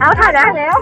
เอาถ่ายแล้วแล้ว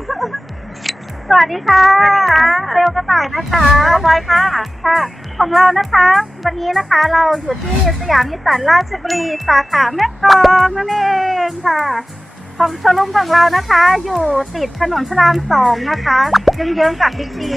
สวัสดีค่ะสวัสดีค่ะเซลลกระต่ายนะคะบอยค่ะ ค่ะ ของเรานะคะ วันนี้นะคะเราอยู่ที่สยามนิสสันราชบุรีสาขาแม่กลองนั่นเองค่ะ ของโชว์รูมของเรานะคะ อยู่ติดถนนพระรามสองนะคะเยื้องๆกับบิ๊กซี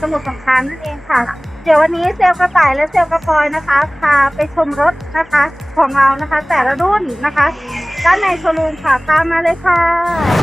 สมุทรสงครามนั่นเองค่ะ เดี๋ยววันนี้เซลล์กระต่ายและเซลล์กระปอยนะคะพาไปชมรถนะคะของเรานะคะ แต่ละรุ่นนะคะด้านในโชว์รูมค่ะตามมาเลยค่ะ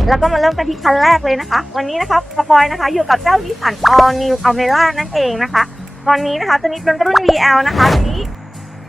แล้วก็มาเริ่มกันที่คันแรกเลยนะคะ วันนี้นะคะกระบอยนะคะ อยู่กับเจ้านิสสัน All New Almera นั่นเองนะคะ ตอนนี้นะคะตัวนี้เป็นรุ่น VL นะคะตัวนี้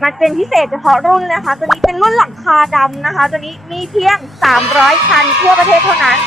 มันเป็นพิเศษเฉพาะรุ่นนะคะ ตัวนี้เป็นรุ่นหลังคาดำนะคะ ตัวนี้มีเพียง 300 คันทั่วประเทศเท่านั้น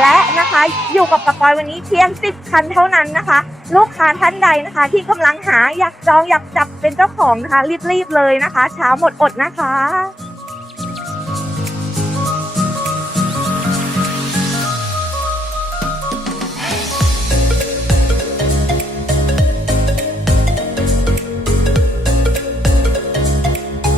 และนะคะอยู่กับกระปอยวันนี้เพียง 10 คันเท่านั้นนะคะ ลูกค้าท่านใดนะคะ ที่กำลังหาอยากจองอยากจับเป็นเจ้าของนะคะรีบๆเลยนะคะ เช้าหมดอดนะคะ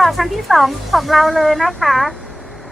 ต่อคันที่สองของเราเลยนะคะ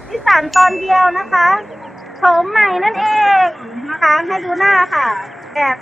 นิสสันตอนเดียวนะคะโฉมใหม่นั่นเองนะคะให้ดูหน้าค่ะแบบ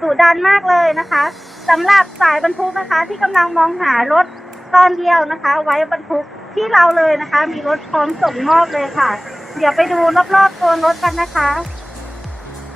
ดุดันมากเลยนะคะสำหรับสายบรรทุกนะคะ ที่กำลังมองหารถตอนเดียวนะคะ ไว้บรรทุกที่เราเลยนะคะ มีรถพร้อมส่งมอบเลยค่ะ เดี๋ยวไปดูรอบๆตัวรถกันนะคะ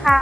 ค่ะ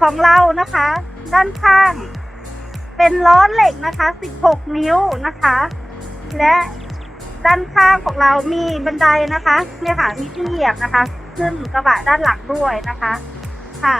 ของเรานะคะ ด้านข้าง เป็นล้อเหล็กนะคะ 16 นิ้วนะคะ และ ด้านข้างของเรามีบันไดนะคะเนี่ยค่ะมีที่เหยียบนะคะ ขึ้นกระบะด้านหลังด้วยนะคะค่ะ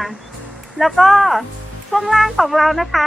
แล้วก็ช่วงล่างของเรานะคะ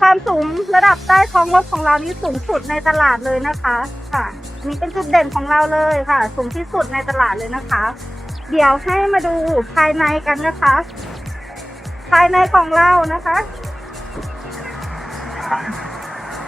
ความสูงระดับใต้ท้องรถของเรานี่สูงสุดในตลาดเลยนะคะค่ะอันนี้เป็นจุดเด่นของเราเลยค่ะ สูงที่สุดในตลาดเลยนะคะ เดี๋ยวให้มาดูภายในกันนะคะ ภายในของเรานะคะ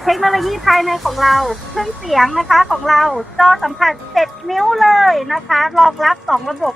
เทคโนโลยีภายในของเรา เครื่องเสียงนะคะของเราจอสัมผัส 7 นิ้วเลยนะคะ รองรับ 2 ระบบ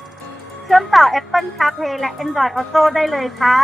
เชื่อมต่อ Apple CarPlay และ Android Auto ได้เลยค่ะ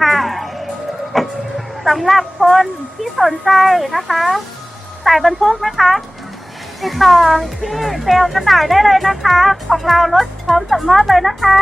ค่ะสำหรับคนที่สนใจนะคะสายบรรทุกนะคะ ติดต่อที่เซลล์กระต่ายได้เลยนะคะ ของเรารถพร้อมส่งมอบเลยนะคะ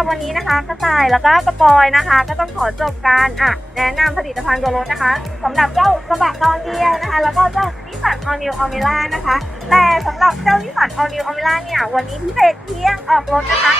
รับวันนี้นะคะกระต่ายแล้วก็กระปอยนะคะ ก็ต้องขอจบการอะแนะนำผลิตภัณฑ์ตัวรถนะคะสำหรับเจ้ากระบะตอนเดียวนะคะ แล้วก็เจ้านิสสันออนิวอเมล่านะคะ แต่สำหรับเจ้านิสสันออนิวอเมล่าเนี่ยวันนี้พิเศษเพียงออกรถนะคะ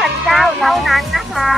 9,900เท่านั้นนะคะ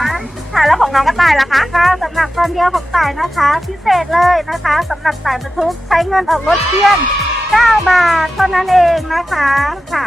ค่ะแล้วของน้องกระต่ายล่ะคะค่ะสำหรับตอนเดียวของต่ายนะคะ พิเศษเลยนะคะสำหรับสายบรรทุกใช้เงินออกรถเพียง9บาทเท่านั้นเองนะคะค่ะ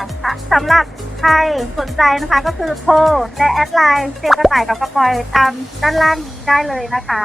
สำหรับ ครสนใจนะคะก็คือโทรและแอดไลน์เซลลกระต่ายกับกระปอยตามด้านล่างนี้ได้เลยนะคะ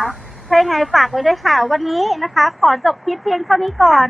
ถ้ายังไงฝากไว้ด้วยค่ะ วันนี้นะคะ ขอจบคลิปเพียงเท่านี้ก่อน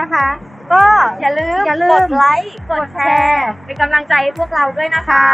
นะคะ ก็อย่าลืมอย่าลืมกดไลค์กดแชร์เป็นกำลังใจให้พวกเราด้วยนะคะ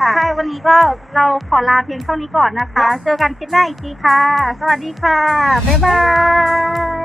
ค่ะใช่วันนี้ก็เราขอลาเพียงเท่านี้ก่อนนะคะ เจอกันคลิปหน้าอีกทีค่ะ สวัสดีค่ะ บ๊ายบา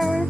ย